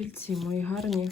Тільці мої гарні,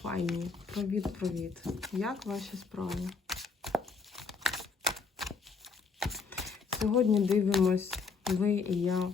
файні. Привіт. Як ваші справи? Сьогодні дивимось, ви і я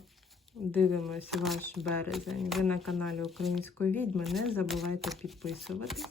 дивимось ваш березень. Ви на каналі Української відьми. Не забувайте підписуватись,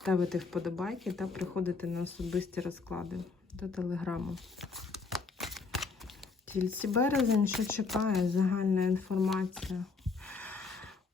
ставити вподобайки та приходити на особисті розклади до телеграму. Тільці березень, що чекає, загальна інформація.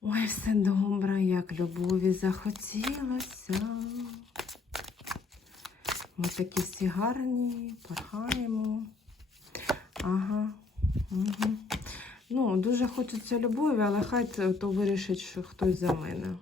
Ой, все добре, як любові захотілося. Ми такі всі гарні, порхаємо. Ага. Угу. Ну, дуже хочеться любові, але хай то вирішить, що хтось за мене.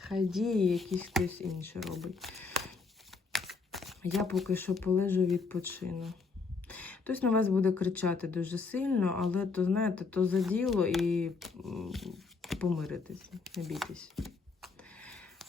Хай дії якийсь хтось інший робить. Я поки що полежу відпочину. Хтось на вас буде кричати дуже сильно, але то, знаєте, то за діло і помиритися, не бійтесь.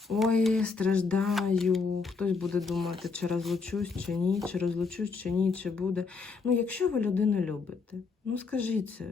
Ой, страждаю. Хтось буде думати, чи розлучусь, чи ні, чи розлучусь, чи ні, чи буде. Ну, якщо ви людину любите, ну скажіть це,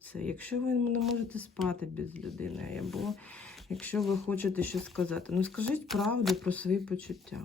це. Якщо ви не можете спати без людини, або якщо ви хочете щось сказати, ну скажіть правду про свої почуття.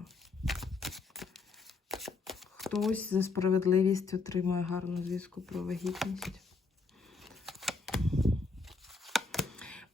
Хтось за справедливість отримує гарну звістку про вагітність.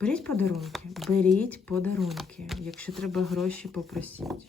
Беріть подарунки, беріть подарунки. Якщо треба гроші, попросіть.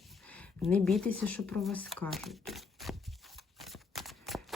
Не бійтеся, що про вас скажуть.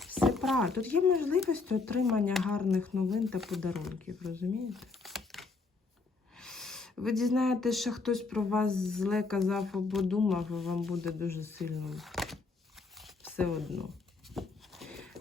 Все правильно. Тут є можливість отримання гарних новин та подарунків, розумієте? Ви дізнаєтесь, що хтось про вас зле казав або думав, і вам буде дуже сильно все одно.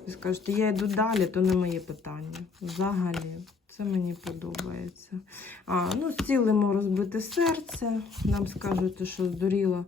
Ви скажете, я йду далі, то не моє питання. Взагалі, це мені подобається. А, ну, зцілимо розбите серце. Нам скажуть, що здуріло,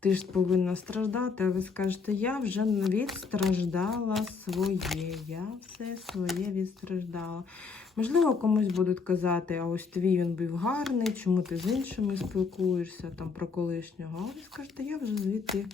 ти ж повинна страждати, а ви скажете, я вже відстраждала своє. Я все своє відстраждала. Можливо, комусь будуть казати, а ось твій він був гарний, чому ти з іншими спілкуєшся, там про колишнього. А ви скажете, я вже звідти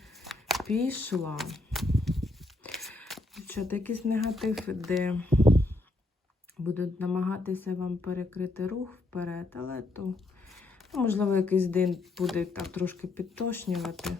пішла. Дівчата, якийсь негатив, де будуть намагатися вам перекрити рух вперед, але то, ну, можливо, якийсь день буде так трошки підтошнювати.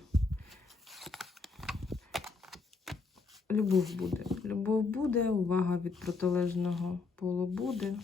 Любов буде. Любов буде, увага від протилежного полу буде.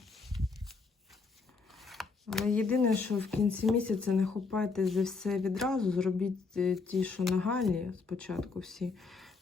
Але єдине, що в кінці місяця не хапайте за все відразу, зробіть е, ті, що нагальні спочатку всі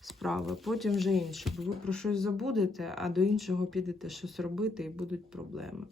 справи, потім вже інші. Бо ви про щось забудете, а до іншого підете щось робити і будуть проблеми.